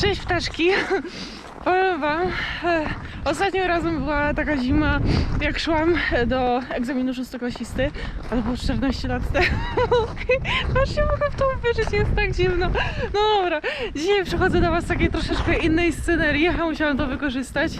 Cześć ptaszki. Powiem wam, e, ostatnim razem była taka zima, jak szłam do egzaminu szóstoklasisty, ale było 14 lat temu. Aż się mogę w to uwierzyć, jest tak zimno. No dobra, dzisiaj przychodzę do was z takiej troszeczkę innej scenerii, ja musiałam to wykorzystać.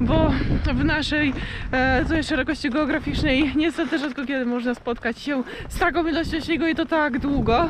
Bo w naszej e, tutaj szerokości geograficznej niestety rzadko kiedy można spotkać się z taką ilością śniegu i to tak długo.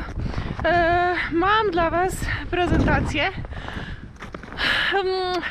E, mam dla Was prezentację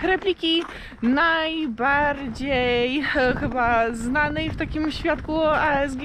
repliki najbardziej e, chyba znanej w takim świadku ASG,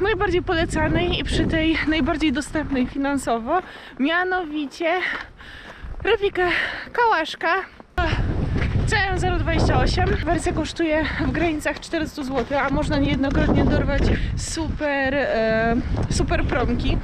najbardziej polecanej i przy tej najbardziej dostępnej finansowo, mianowicie replikę Kałaszka. CM028. Wersja kosztuje w granicach 400 zł, a można niejednokrotnie dorwać super, e, super promki.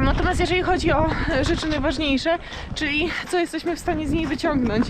Natomiast jeżeli chodzi o e, rzeczy najważniejsze, czyli co jesteśmy w stanie z niej wyciągnąć,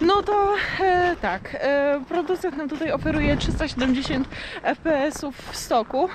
no to e, tak, e, producent nam tutaj oferuje 370 FPS-ów w stoku,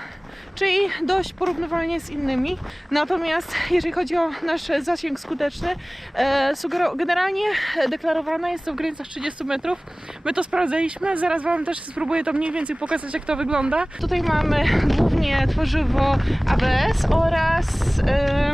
czyli dość porównywalnie z innymi. Natomiast jeżeli chodzi o nasz zasięg skuteczny, e, generalnie deklarowana jest to w granicach 30 metrów. My to sprawdzaliśmy, zaraz Wam też spróbuję to mniej więcej pokazać, jak to wygląda. Tutaj mamy głównie tworzywo ABS oraz e,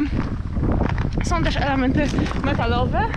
są też elementy metalowe.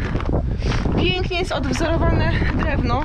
Pięknie jest odwzorowane drewno.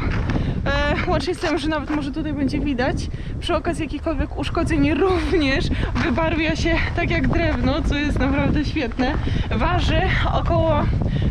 E, łącznie z tym, że nawet może tutaj będzie widać, przy okazji jakichkolwiek uszkodzeń również wybarwia się tak jak drewno, co jest naprawdę świetne. Waży około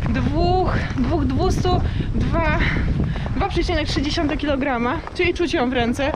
2,3 kg, czyli czuć ją w ręce.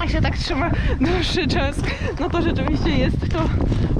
Jak się tak trzyma dłuższy czas, no to rzeczywiście jest to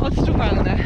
odczuwalne.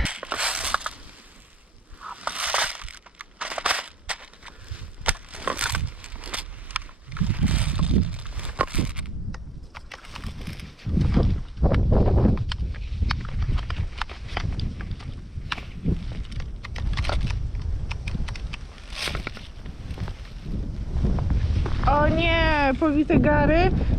Nie, powite gary.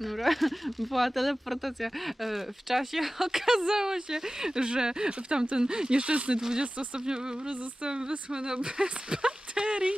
Dobra, była teleportacja e, w czasie. Okazało się, że w tamten nieszczęsny 20-stopniowy mróz zostałem wysłana bez baterii.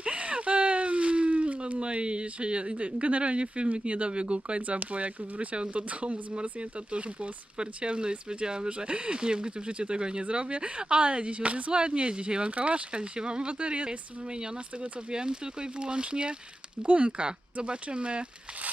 No i się, generalnie filmik nie dobiegł końca, bo jak wróciłam do domu zmarznięta, to już było super ciemno i stwierdziłam, że nie wiem, gdy w życiu tego nie zrobię. Ale dzisiaj już jest ładnie, dzisiaj mam kałaszka, dzisiaj mam baterię. Jest wymieniona z tego co wiem tylko i wyłącznie gumka. Zobaczymy,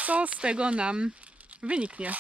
co z tego nam wyniknie.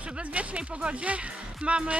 Przy bezpiecznej pogodzie mamy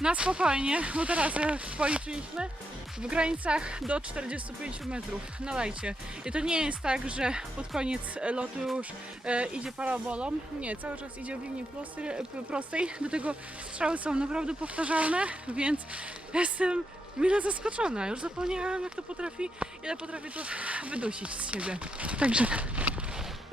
na spokojnie, bo teraz jak policzyliśmy, w granicach do 45 metrów na lajcie. I to nie jest tak, że pod koniec lotu już e, idzie parabolą. Nie, cały czas idzie w linii prostej, p- prostej. Do tego strzały są naprawdę powtarzalne, więc jestem mile zaskoczona. Już zapomniałam jak to potrafi, ile potrafi to wydusić z siebie. Także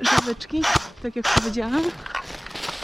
żabeczki, tak jak powiedziałam,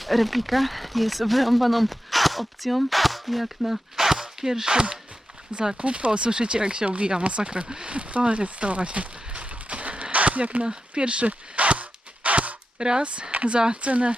replika jest wyrąbaną opcją jak na pierwszy zakup. O, słyszycie jak się obija masakra. To jest stała się. Jak na pierwszy raz za cenę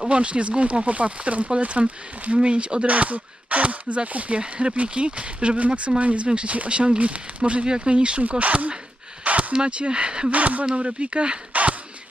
łącznie z gumką chłopak, którą polecam wymienić od razu po zakupie repliki, żeby maksymalnie zwiększyć jej osiągi możliwie jak najniższym kosztem. Macie wyrąbaną replikę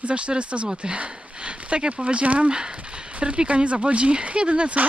za 400 zł. Tak jak powiedziałam, replika nie zawodzi. Jedyne co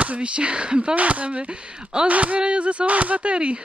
oczywiście pamiętamy o zabieraniu ze sobą baterii,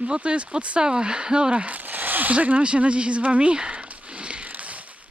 bo to jest podstawa. Dobra, żegnam się na dziś z Wami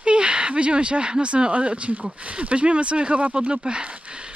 i widzimy się w następnym odcinku. Weźmiemy sobie chyba pod lupę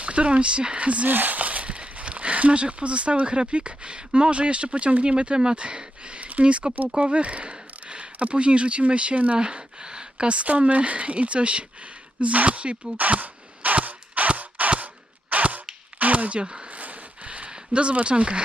którąś z naszych pozostałych replik. Może jeszcze pociągniemy temat niskopółkowych, a później rzucimy się na customy i coś z wyższej półki. Do zobaczonka.